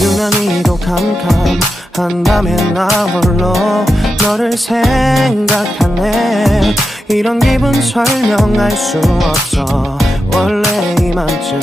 유난히도 캄캄한다면 나 홀로 너를 생각하네 이런 기분 설명할 수 없어 원래 이맘쯤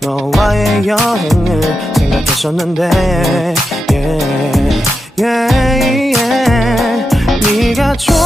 너와의 여행을 생각했었는데 yeah, yeah, yeah. 네가 좋아